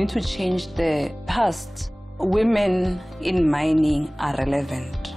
Need to change the past. Women in mining are relevant.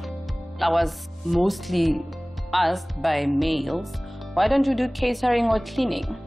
I was mostly asked by males, why don't you do catering or cleaning?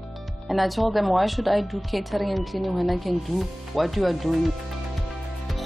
And I told them, why should I do catering and cleaning when I can do what you are doing?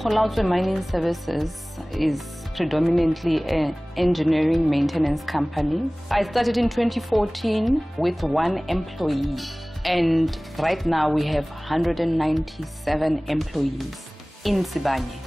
Golaotswe Mining Services is predominantly an engineering maintenance company. I started in 2014 with one employee, and right now we have 197 employees in Sibanye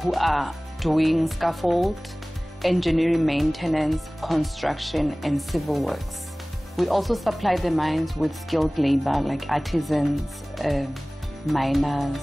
who are doing scaffold, engineering maintenance, construction, and civil works. We also supply the mines with skilled labor like artisans, uh, miners.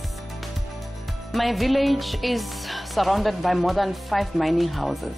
My village is surrounded by more than five mining houses.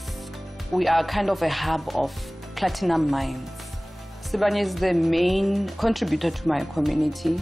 We are kind of a hub of platinum mines. Sibanye is the main contributor to my community.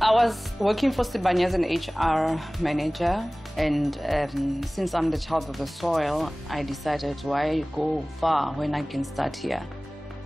I was working for Sibanye as an HR manager, and um, since I'm the child of the soil, I decided why go far when I can start here.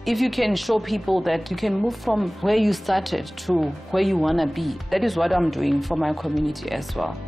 If you can show people that you can move from where you started to where you want to be, that is what I'm doing for my community as well.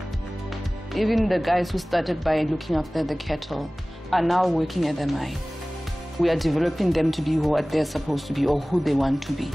Even the guys who started by looking after the cattle are now working at the mine. We are developing them to be what they're supposed to be or who they want to be.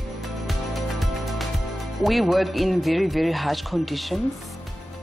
We work in very, very harsh conditions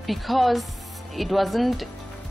because it wasn't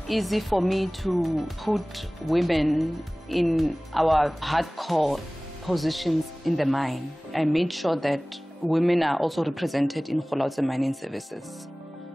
easy for me to put women in our hardcore positions in the mine. I made sure that women are also represented in Golaotswe Mining Services.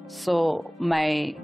So my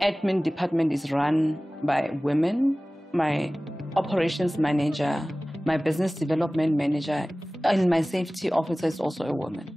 admin department is run by women. My operations manager, my business development manager, and my safety officer is also a woman.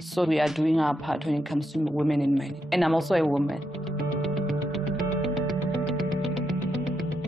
So we are doing our part when it comes to women in mining. And I'm also a woman.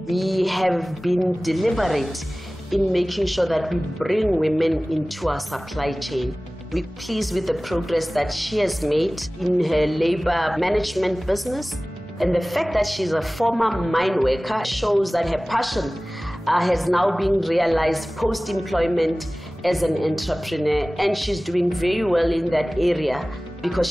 We have been deliberate in making sure that we bring women into our supply chain. We're pleased with the progress that she has made in her labor management business. And the fact that she's a former mine worker shows that her passion uh, has now been realized post employment as an entrepreneur. And she's doing very well in that area because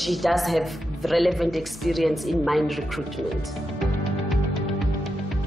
she does have relevant experience in mine recruitment.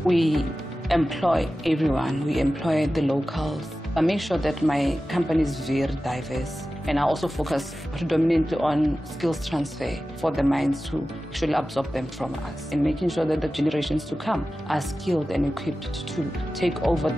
We employ everyone. We employ the locals. I make sure that my company is very diverse. And I also focus predominantly on skills transfer for the mines to actually absorb them from us and making sure that the generations to come are skilled and equipped to take over.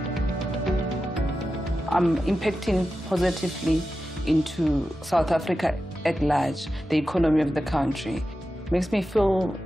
I'm impacting positively into South Africa at large, the economy of the country. Makes me feel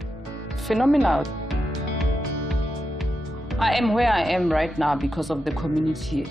phenomenal. I am where I am right now because of the community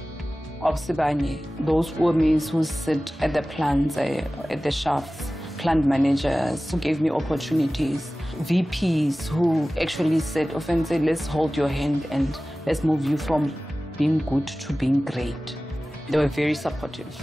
of Sibanye. Those women who sit at the plants, uh, at the shafts, plant managers who gave me opportunities, VPs who actually said, often said, let's hold your hand and let's move you from being good to being great. They were very supportive.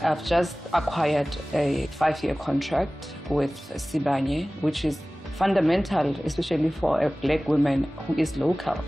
I've just acquired a five-year contract with Sibanye, which is fundamental, especially for a black woman who is local.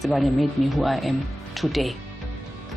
Sibanye made me who I am today.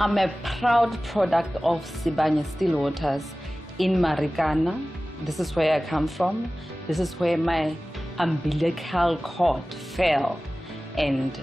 I'm a proud product of Sibanye Stillwaters in Marikana. This is where I come from. This is where my umbilical cord fell. And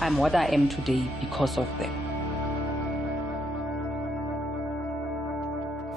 I'm what I am today because of them.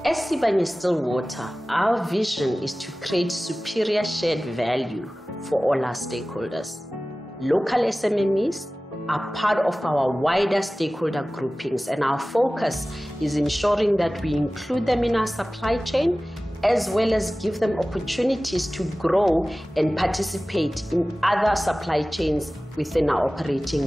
As Sibanye Stillwater, our vision is to create superior shared value for all our stakeholders. Local SMMEs, are part of our wider stakeholder groupings, and our focus is ensuring that we include them in our supply chain as well as give them opportunities to grow and participate in other supply chains within our operating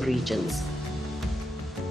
regions.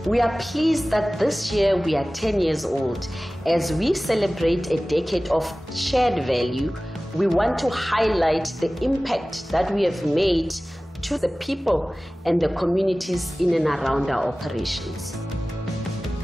We are pleased that this year we are 10 years old. As we celebrate a decade of shared value, we want to highlight the impact that we have made to the people and the communities in and around our operations.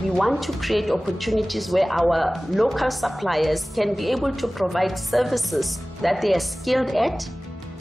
We want to create opportunities where our local suppliers can be able to provide services that they are skilled at,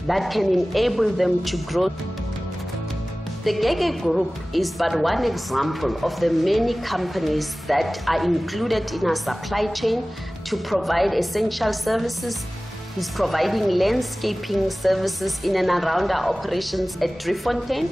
that can enable them to grow. The Gege Group is but one example of the many companies that are included in our supply chain to provide essential services He's providing landscaping services in and around our operations at Driefontein.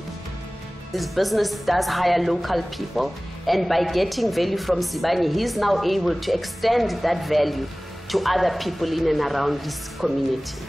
His business does hire local people, and by getting value from Sibanye, he's now able to extend that value to other people in and around his community.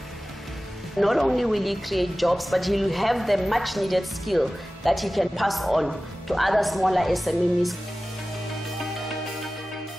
Not only will he create jobs, but he'll have the much needed skill that he can pass on to other smaller SMEs.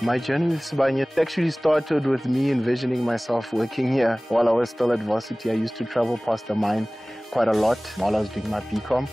My journey with Sibanye actually started with me envisioning myself working here while I was still at varsity. I used to travel past the mine quite a lot while I was doing my BCom.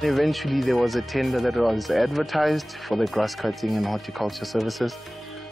Eventually, there was a tender that was advertised for the grass cutting and horticulture services.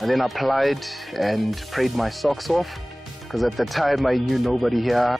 I then applied and prayed my socks off because at the time I knew nobody here.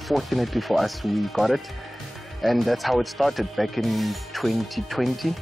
Fortunately for us, we got it. And that's how it started back in 2020.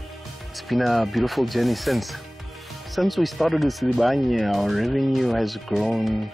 It's been a beautiful journey since. Since we started with Sibanye, our revenue has grown,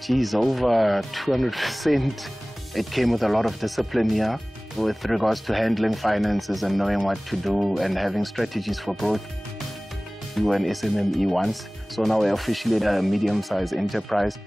geez, over 200%. It came with a lot of discipline here with regards to handling finances and knowing what to do and having strategies for growth. We were an SMME once, so now we're officially a medium-sized enterprise.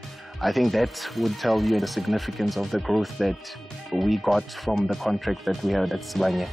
I think that would tell you the significance of the growth that we got from the contract that we had at Sibanye.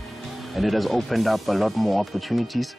And it has opened up a lot more opportunities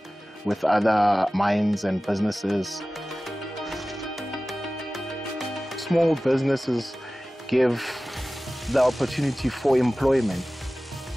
with other mines and businesses. Small businesses give the opportunity for employment.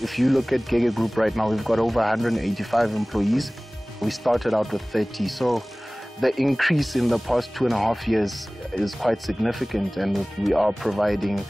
If you look at Gege Group right now, we've got over 185 employees. We started out with 30. So the increase in the past two and a half years is quite significant and we are providing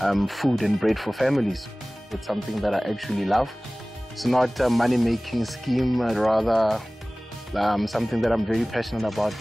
um, food and bread for families. It's something that I actually love. It's not a money-making scheme, rather um, something that I'm very passionate about.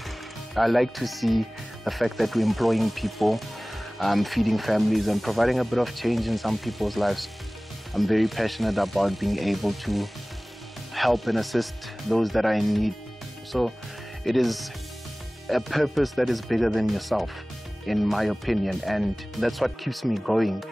I like to see the fact that we're employing people, um, feeding families and providing a bit of change in some people's lives. I'm very passionate about being able to help and assist those that are in need. So it is a purpose that is bigger than yourself, in my opinion, and that's what keeps me going.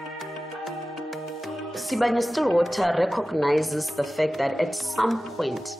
Sibanye Stillwater recognizes the fact that at some point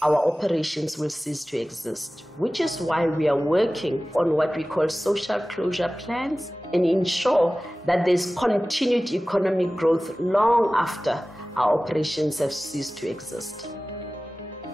our operations will cease to exist, which is why we are working on what we call social closure plans and ensure that there's continued economic growth long after our operations have ceased to exist.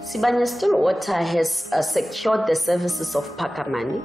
Sibanye Stillwater has uh, secured the services of Phakamani,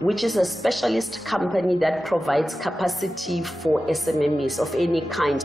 which is a specialist company that provides capacity for SMMEs of any kind.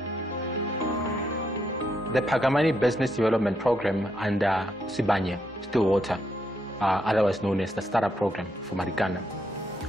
The Phakamani Business Development Program under Sibanye Stillwater, uh, otherwise known as the Startup Program for Marikana,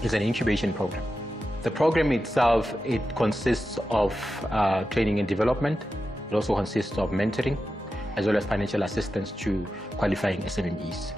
is an incubation program. The program itself, it consists of uh, training and development. It also consists of mentoring, as well as financial assistance to qualifying SMMEs.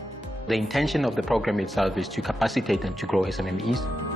The intention of the program itself is to capacitate and to grow SMMEs.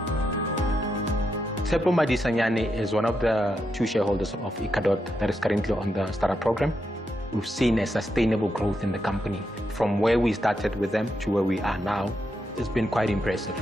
Tshepo Madisanyane is one of the two shareholders of Icadot that is currently on the startup program. We've seen a sustainable growth in the company from where we started with them to where we are now. It's been quite impressive.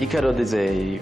Icadot is a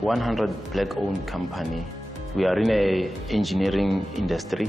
100 black-owned company we are in a engineering industry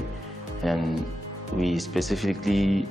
and we specifically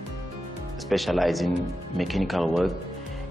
specialize in mechanical work,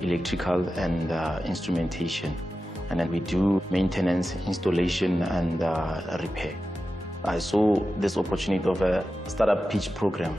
electrical and uh, instrumentation. And then we do maintenance, installation and uh, repair. I saw this opportunity of a startup pitch program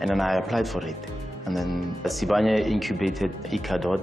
and then I applied for it. And then Sibanye incubated Icadot.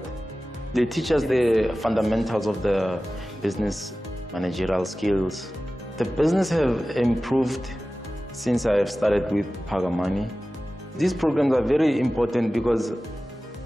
They teach us the fundamentals of the business managerial skills, the business have improved since I have started with Phakamani. These programs are very important because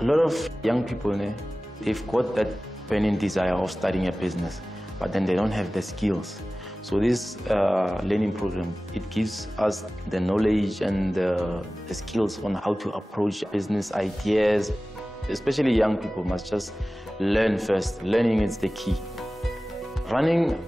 a lot of young people, they've got that burning desire of starting a business, but then they don't have the skills. So this uh, learning program, it gives us the knowledge and the, the skills on how to approach business ideas. Especially young people must just learn first. Learning is the key. Running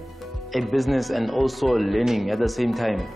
a business and also learning at the same time,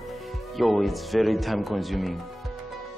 yo, it's very time consuming.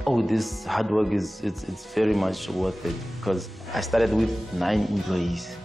Oh, this hard work is it's, it's very much worth it because I started with nine employees.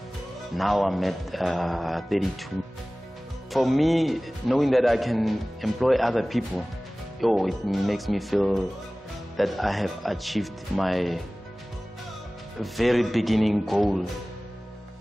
Now I'm at uh, 32. For me, knowing that I can employ other people, oh, it makes me feel that I have achieved my very beginning goal.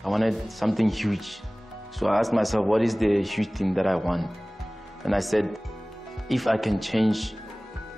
I wanted something huge. So I asked myself, what is the huge thing that I want? And I said, if I can change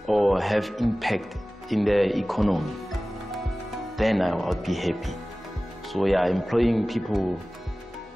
or have impact in the economy, then I would be happy. So yeah, employing people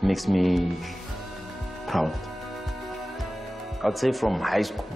makes me proud. I'd say from high school,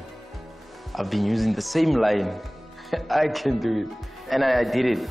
I've been using the same line. I can do it. And I, I did it.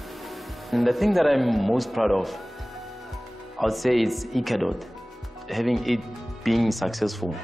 And the thing that I'm most proud of, I would say it's Icadot. Having it being successful,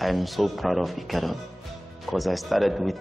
I'm so proud of Icadot because I started with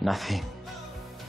nothing.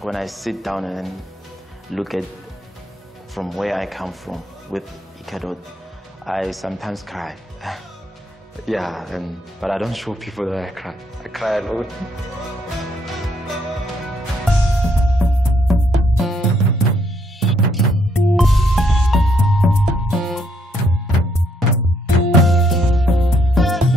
When I sit down and look at from where I come from with Icadot, I sometimes cry. yeah, and, but I don't show people that I cry. I cry alone.